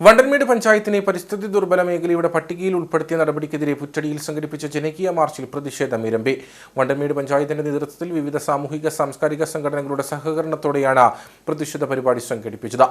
വണ്ടൻമേട് പഞ്ചായത്തിനെ പരിസ്ഥിതി ദുർബല മേഖലയുടെ പട്ടികയിൽ ഉൾപ്പെടുത്തിയ നടപടിക്കെതിരെ പുറ്റടിയിൽ സംഘടിപ്പിച്ച ജനകീയ മാർച്ചിൽ പ്രതിഷേധം ഇരമ്പി വണ്ടൻമേട് പഞ്ചായത്തിന്റെ നേതൃത്വത്തിൽ വിവിധ സാമൂഹിക സാംസ്കാരിക സംഘടനകളുടെ സഹകരണത്തോടെയാണ് പ്രതിഷേധ പരിപാടി സംഘടിപ്പിച്ചത്.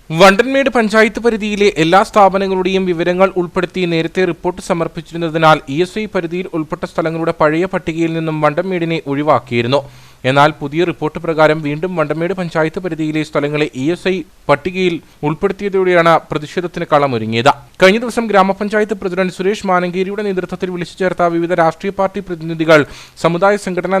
വണ്ടൻമേട് പഞ്ചായത്ത് പരിധിയിലെ എല്ലാ സ്ഥാപനങ്ങളുടെയും വിവരങ്ങൾ ഉൾപ്പെടുത്തി നേരത്തെ റിപ്പോർട്ട് സമർപ്പിച്ചിരുന്നതിനാൽ ഇ പരിധിയിൽ ഉൾപ്പെട്ട സ്ഥലങ്ങളുടെ പഴയ പട്ടികയിൽ നിന്നും വണ്ടൻമേടിനെ ഒഴിവാക്കിയിരുന്നു. എന്നാൽ പുതിയ റിപ്പോർട്ട് പ്രകാരം വീണ്ടും വണ്ടമേട് പഞ്ചായത്ത് പരിധിയിലെ സ്ഥലങ്ങളെ ഇ എസ് ഐ പട്ടികയിൽ ഉൾപ്പെടുത്തിയതോടെയാണ് പ്രതിഷേധത്തിന് കളമൊരുങ്ങിയത്. കഴിഞ്ഞ ദിവസം ഗ്രാമപഞ്ചായത്ത് പ്രസിഡന്റ് സുരേഷ് മാനങ്കേരിയുടെ നേതൃത്വത്തിൽ വിളിച്ചു ചേർത്ത വിവിധ രാഷ്ട്രീയ പാർട്ടി പ്രതിനിധികൾ സമുദായ സംഘടനാ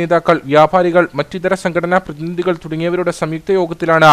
നേതാക്കൾ വ്യാപാരികൾ മറ്റിതര സംഘടനാ പ്രതിനിധികൾ തുടങ്ങിയവരുടെ സംയുക്ത യോഗത്തിലാണ്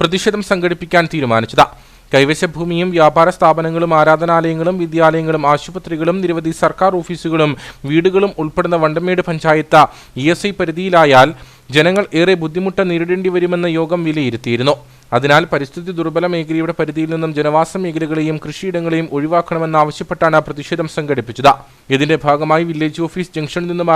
പ്രതിഷേധം സംഘടിപ്പിക്കാൻ തീരുമാനിച്ചത്. കൈവശ ഭൂമിയും വ്യാപാര സ്ഥാപനങ്ങളും ആരാധനാലയങ്ങളും വിദ്യാലയങ്ങളും ആശുപത്രികളും നിരവധി സർക്കാർ ഓഫീസുകളും വീടുകളും ഉൾപ്പെടുന്ന Vandanmedu panchayat E S I പരിധിയിലായാൽ ജനങ്ങൾ ഏറെ ബുദ്ധിമുട്ട് നേരിടേണ്ടി വരുമെന്ന് യോഗം വിലയിരുത്തിയിരുന്നു. അതിനാൽ പരിസ്ഥിതി ദുർബല മേഖലയുടെ പരിധിയിൽ നിന്നും ജനവാസ മേഖലകളെയും കൃഷിയിടങ്ങളെയും ഒഴിവാക്കണമെന്നാവശ്യപ്പെട്ടാണ് പ്രതിഷേധം സംഘടിപ്പിച്ചത്. ഇതിന്റെ ഭാഗമായി വില്ലേജ് ഓഫീസ് ജംഗ്ഷനിൽ നിന്നും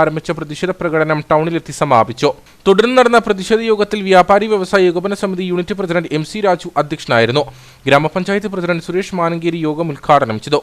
ആരംഭിച്ച പ്രതിഷേധ പ്രകടനം ടൗണിലെത്തി സമാപിച്ചു. തുടർന്ന് നടന്ന പ്രതിഷേധ യോഗത്തിൽ വ്യാപാരി വ്യവസായ ഏകോപന സമിതി unit president M C Raju അധ്യക്ഷനായിരുന്നു. ഗ്രാമപഞ്ചായത്ത് പ്രസിഡന്റ് സുരേഷ് മാനങ്കേരി യോഗം ഉദ്ഘാടനം ചെയ്തു.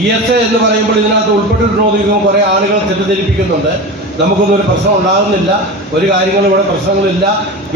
ഇ എസ് എ എന്ന് പറയുമ്പോൾ ഇതിനകത്ത് ഉൾപ്പെട്ടിട്ടുണ്ടോ എന്ന് കുറേ ആളുകൾ തെറ്റിദ്ധരിപ്പിക്കുന്നുണ്ട്. നമുക്കൊന്നും ഒരു പ്രശ്നം ഉണ്ടാകുന്നില്ല. ഒരു കാര്യങ്ങളും ഇവിടെ പ്രശ്നങ്ങളില്ല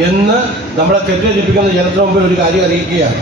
എന്ന് നമ്മളെ തെറ്റിദ്ധരിപ്പിക്കുന്ന ജനത്തിന് മുമ്പിൽ ഒരു കാര്യം അറിയിക്കുകയാണ്.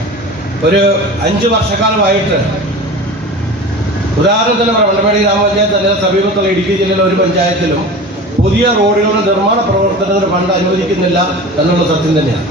ഒരു അഞ്ച് വർഷക്കാലമായിട്ട് ഉദാഹരണത്തിന് വണ്ടമേടി ഗ്രാമപഞ്ചായത്ത് അല്ലെങ്കിൽ സമീപത്തുള്ള ഇടുക്കി ജില്ലയിലെ ഒരു പഞ്ചായത്തിലും പുതിയ റോഡുകളുടെ നിർമ്മാണ പ്രവർത്തനത്തിന് ഫണ്ട് അനുവദിക്കുന്നില്ല എന്നുള്ള സത്യം തന്നെയാണ്.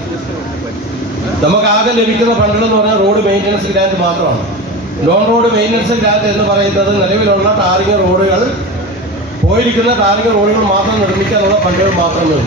നമുക്ക് ആകെ ലഭിക്കുന്ന ഫണ്ടുകൾ എന്ന് പറഞ്ഞാൽ റോഡ് മെയിന്റനൻസ് ഗ്രാൻഡ് മാത്രമാണ്. നോൺ റോഡ് മെയിന്റനൻസ് ഗ്രാൻഡ് എന്ന് പറയുന്നത് നിലവിലുള്ള ടാറിംഗ് റോഡുകൾ പോയിരിക്കുന്ന ടാറിംഗ് റോഡുകൾ മാത്രം നിർമ്മിക്കാനുള്ള ഫണ്ടുകൾ മാത്രമേ ഉള്ളൂ.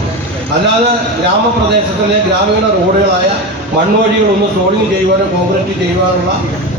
അല്ലാതെ ഗ്രാമപ്രദേശത്തിലെ ഗ്രാമീണ റോഡുകളായ മണ്ണുവഴികളൊന്നും സോളിംഗ് ചെയ്യുവാനോ കോൺക്രീറ്റ് ചെയ്യുവാനുള്ള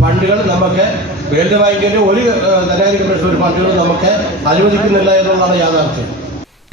ഫണ്ടുകൾ നമുക്ക് വേൾഡ് ബാങ്കിന്റെ ഒരു ധനകാര്യ കമ്മീഷൻ ഒരു ഫണ്ടുകൾ നമുക്ക് അനുവദിക്കുന്നില്ല എന്നുള്ളതാണ് യാഥാർത്ഥ്യം.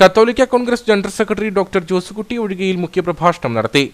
കത്തോലിക്ക Congress general secretary doctor Josekutty Ozhikayil മുഖ്യപ്രഭാഷണം നടത്തി.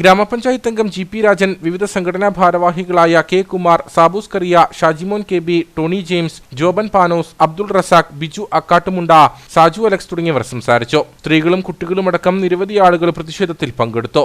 ഗ്രാമപഞ്ചായത്ത് അംഗം ജി പി രാജൻ വിവിധ സംഘടനാ ഭാരവാഹികളായ K Kumar Sabus Kariya Shajimon K B Tony James Joban Panos Abdul Razak Biju Akkattumunda Saju Alex തുടങ്ങിയവർ സംസാരിച്ചു. സ്ത്രീകളും കുട്ടികളുമടക്കം നിരവധി ആളുകൾ പ്രതിഷേധത്തിൽ പങ്കെടുത്തു.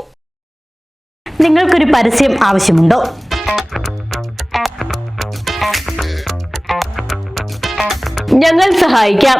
നിങ്ങൾക്കൊരു പരസ്യം ആവശ്യമുണ്ടോ? ഞങ്ങൾ സഹായിക്കാം.